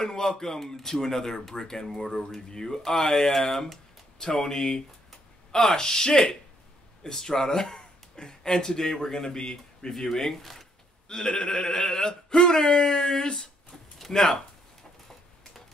and welcome to another brick and mortar review. I am Tony. Ah, shit! Estrada. And today we're gonna be reviewing Hooters! Now,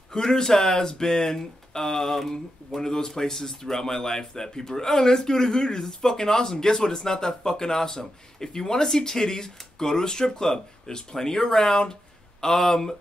Hooters has been um, one of those places throughout my life that people are, oh, let's go to Hooters. It's fucking awesome. Guess what? It's not that fucking awesome. If you want to see titties, go to a strip club. There's plenty around. Um,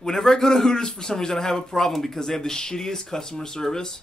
whenever I go to Hooters, for some reason, I have a problem because they have the shittiest customer service.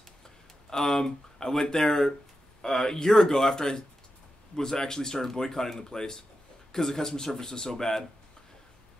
Um, I went there uh, a year ago after I was actually started boycotting the place because the customer service was so bad.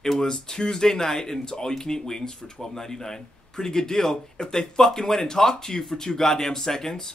It was Tuesday night and it's all you can eat wings for twelve ninety nine. Pretty good deal. If they fucking went and talked to you for two goddamn seconds,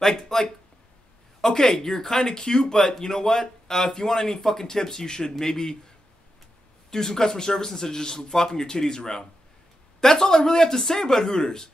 like like, okay, you're kind of cute, but you know what? Uh, if you want any fucking tips, you should maybe do some customer service instead of just flopping your titties around. That's all I really have to say about Hooters.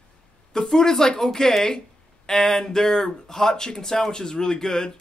The food is like okay, and their hot chicken sandwich is really good,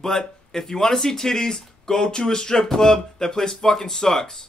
but if you want to see titties, go to a strip club. That place fucking sucks.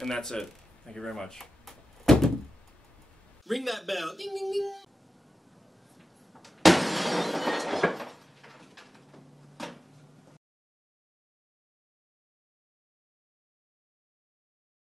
And that's it. Thank you very much. Ring that bell. Ding, ding, ding.